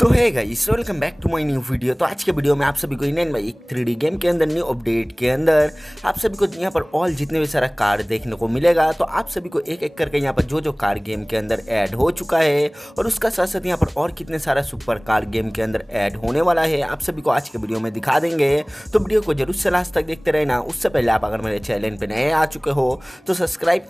तो है guys welcome back to my new video तो आज के वीडियो में आप सभी को भाई एक थ्री गेम के अंदर न्यू अपडेट के अंदर, आप सभी को यहाँ पर ऑल जितने भी सारा कार देखने को मिलेगा तो आप सभी को एक एक करके यहाँ पर जो जो कार गेम के अंदर ऐड हो चुका है, और उसका साथ साथ यहाँ पर और कितने सारा सुपर कार गेम के अंदर ऐड होने वाला है, आप सभी को आज के वीडियो में दिखा देंगे। तो वीडियो को ज़रूर से लास्ट तक देखते रहना। उससे पहले आप अगर मेरे चैनल पर नए आ चुके हो तो सब्सक्राइब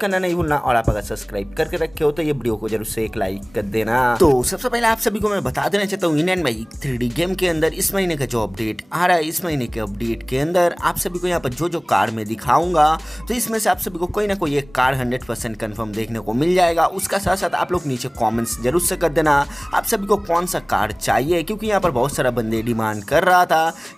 करना नहीं भूलना, और आप अगर सब्सक्राइब करके रखे हो तो ये वीडियो को ज़रूर से एक लाइक कर देना। तो सबसे पहले आप सभी को मैं बता देना चाहता हूँ इन भाई थ्री गेम के अंदर इस महीने का जो अपडेट आ रहा है, इस महीने के अपडेट के अंदर आप सभी को यहाँ पर जो जो कार में दिखाऊँगा तो इसमें से आप सभी को कोई ना कोई एक कार हंड्रेड परसेंट कन्फर्म देखने को मिल जाएगा। उसका साथ साथ आप लोग नीचे कॉमेंट्स ज़रूर से कर देना, आप सभी को कौन सा कार चाहिए, क्योंकि यहाँ पर बहुत सारा बंदे डिमांड कर रहा था।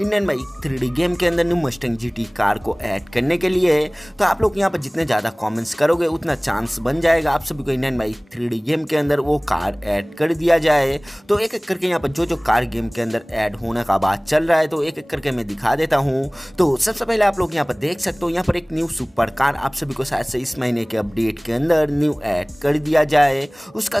इंडियन बाइक थ्री गेम के अंदर न्यू मस्टंग जी कार को ऐड करने के लिए तो आप लोग यहाँ पर जितने ज़्यादा कॉमेंट्स करोगे, उतना चांस बन जाएगा। आप सभी को इंडियन बाइक थ्री गेम के अंदर वो कार ऐड कर दिया जाए। तो एक एक करके यहाँ पर जो जो कार गेम के अंदर ऐड होने का बात चल रहा है तो एक एक करके मैं दिखा देता हूँ। तो सबसे पहले आप लोग यहाँ पर देख सकते हो, यहाँ पर एक न्यू सुपर कार आप सभी को शायद से इस महीने के अपडेट के अंदर न्यू ऐड कर दिया जाए। उसका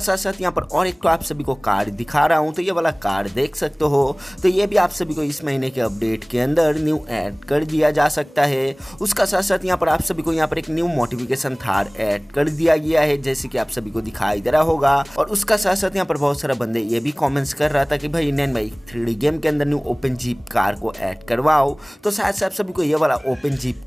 साथ साथ यहाँ पर और एक तो आप सभी को कार दिखा रहा हूँ तो ये वाला कार देख सकते हो। तो ये भी आप सभी को इस महीने के अपडेट के अंदर न्यू ऐड कर दिया जा सकता है। उसका साथ साथ यहाँ पर आप सभी को यहाँ पर एक न्यू मोटिफिकेशन थार ऐड कर दिया गया है, जैसे कि आप सभी को दिखाई दे रहा होगा। और उसका साथ साथ यहाँ पर बहुत सारा बंदे ये भी कमेंट्स कर रहा था कि भाई इंडियन भाई थ्री गेम के अंदर न्यू ओपन जीप कार को ऐड करवाओ तो शायद से आप सभी को ये वाला ओपन जीप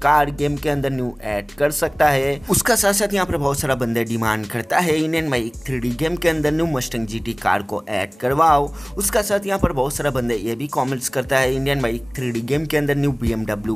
कार गेम के अंदर न्यू ऐड कर सकता है। उसका साथ साथ यहाँ पर बहुत सारा बंदे डिमांड करता है, इंडियन बाइक थ्री गेम के अंदर न्यू मस्टंग जी कार को ऐड करवाओ। उसका साथ यहाँ पर बहुत सारा बंदे ये भी कॉमेंट्स करता है, इंडियन बाइक थ्री गेम के अंदर न्यू बी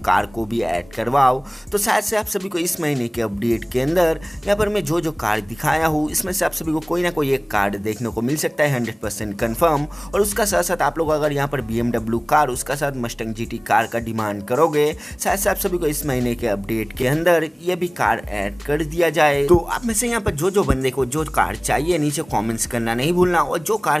कार को भी ऐड करवाओ। तो शायद से आप सभी को इस महीने के अपडेट के अंदर यहाँ पर मैं जो जो कार दिखाया हूँ, इसमें से आप सभी को कोई ना कोई एक कार्ड देखने को मिल सकता है हंड्रेड परसेंट कन्फर्म और उसका साथ साथ आप लोग अगर यहाँ पर BMW कार, उसका साथ मस्टंग जी कार का डिमांड करोगे शायद से आप सभी को इस महीने के अपडेट के अंदर ये भी कार ऐड कर दिया जाए। तो आप में से यहाँ पर जो जो बंदे को जो कार चाहिए, नीचे कमेंट्स करना नहीं भूलना और जो कार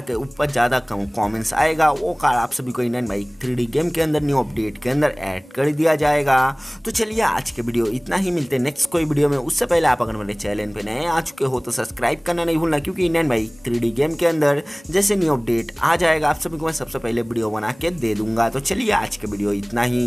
के ऊपर ज़्यादा कमेंट्स आएगा, वो कार आप सभी को इंडियन बाइक थ्री गेम के अंदर न्यू अपडेट के अंदर ऐड कर दिया जाएगा। तो चलिए आज के वीडियो इतना ही, मिलते नेक्स्ट कोई वीडियो में। उससे पहले आप अगर मेरे चैनल पे नए आ चुके हो तो सब्सक्राइब करना नहीं भूलना, क्योंकि इंडियन बाइक थ्री गेम के अंदर जैसे न्यू अपडेट आ जाएगा आप सभी को मैं सबसे पहले वीडियो बना के दे दूँगा। तो चलिए आज के वीडियो इतना ही।